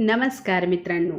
नमस्कार मित्रांनो.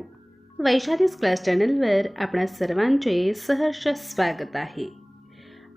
वैशालीस क्लास चॅनलवर आपणा सर्वांचे सहर्ष स्वागत आहे.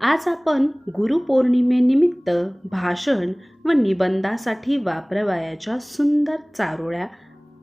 आज आपण गुरुपौर्णिमेनिमित्त भाषण व निबंधासाठी वापरवायाच्या सुंदर चारोळ्या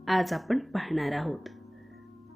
आज आपण पाहणार आहोत.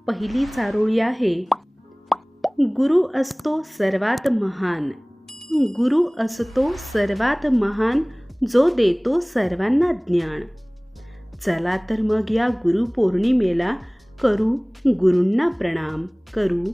पहिली चारोळी आहे गुरु असतो सर्वात महान. गुरु असतो सर्वात महान जो देतो सर्वांना ज्ञान. चला तर मग या गुरुपौर्णिमेला करू गुरूंना प्रणाम करू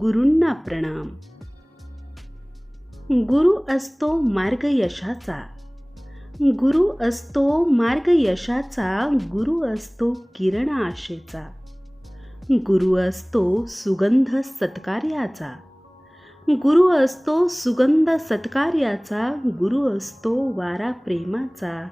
गुरूंना प्रणाम. गुरु असतो मार्ग यशाचा. गुरु असतो मार्ग यशाचा गुरु असतो किरण आशेचा. गुरु असतो सुगंध सत्कार्याचा. गुरु असतो सुगंध सत्कार्याचा गुरु असतो वारा प्रेमाचा.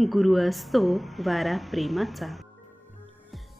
गुरु असतो वारा प्रेमाचा.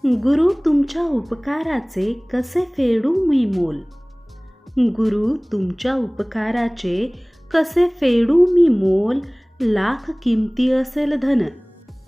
गुरु तुमच्या उपकाराचे कसे फेडू मी मोल? गुरु तुमच्या उपकाराचे कसे फेडू मी मोल? लाख किमती असेल धन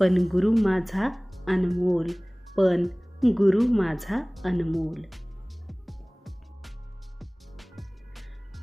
पण गुरु माझा अनमोल पण गुरु माझा अनमोल.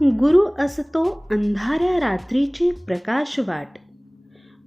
गुरु असतो अंधाऱ्या रात्रीची प्रकाश वाट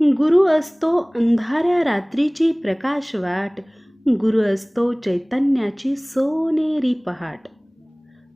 गुरु असतो अंधाऱ्या रात्रीची प्रकाश वाट गुरु असतो चैतन्याची सोनेरी पहाट.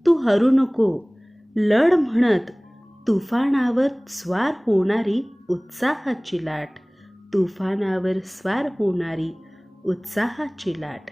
तू हरू नको लढ म्हणत तुफानावर स्वार होणारी उत्साहाची लाट. तुफानावर स्वार होणारी उत्साहाची लाट.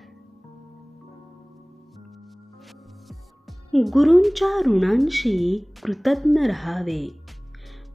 गुरूंच्या ऋणांशी कृतज्ञ राहावे.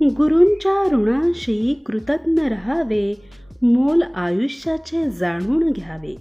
गुरूंच्या ऋणांशी कृतज्ञ राहावे मोल आयुष्याचे जाणून घ्यावे.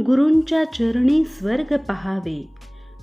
गुरूंच्या चरणी स्वर्ग पहावे.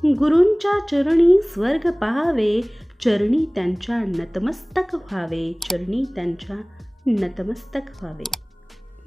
गुरूंच्या चरणी स्वर्ग पहावे चरणी त्यांच्या नतमस्तक व्हावे चरणी त्यांच्या नतमस्तक व्हावे.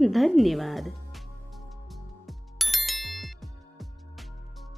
धन्यवाद.